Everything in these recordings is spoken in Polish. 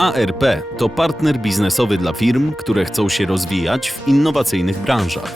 ARP to partner biznesowy dla firm, które chcą się rozwijać w innowacyjnych branżach.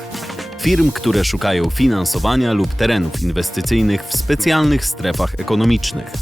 Firm, które szukają finansowania lub terenów inwestycyjnych w specjalnych strefach ekonomicznych.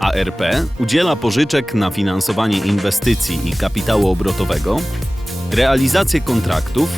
ARP udziela pożyczek na finansowanie inwestycji i kapitału obrotowego, realizację kontraktów,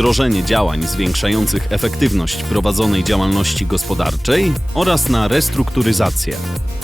wdrożenie działań zwiększających efektywność prowadzonej działalności gospodarczej oraz na restrukturyzację.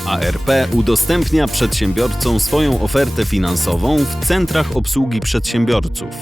ARP udostępnia przedsiębiorcom swoją ofertę finansową w centrach obsługi przedsiębiorców.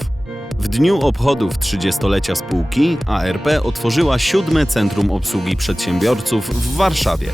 W dniu obchodów 30-lecia spółki ARP otworzyła siódme Centrum Obsługi Przedsiębiorców w Warszawie.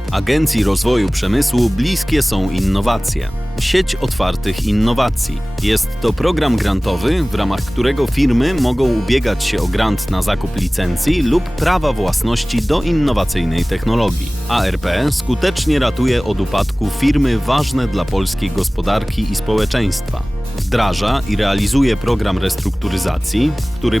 Agencji Rozwoju Przemysłu bliskie są innowacje. Sieć Otwartych Innowacji. Jest to program grantowy, w ramach którego firmy mogą ubiegać się o grant na zakup licencji lub prawa własności do innowacyjnej technologii. ARP skutecznie ratuje od upadku firmy ważne dla polskiej gospodarki i społeczeństwa. Wdraża i realizuje program restrukturyzacji, który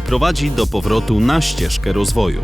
prowadzi do powrotu na ścieżkę rozwoju.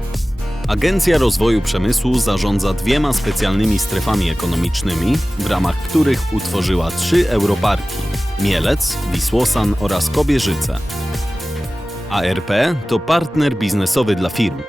Agencja Rozwoju Przemysłu zarządza dwiema specjalnymi strefami ekonomicznymi, w ramach których utworzyła trzy europarki Mielec, Wisłosan oraz Kobierzyce. ARP to partner biznesowy dla firm.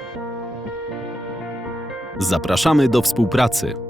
Zapraszamy do współpracy.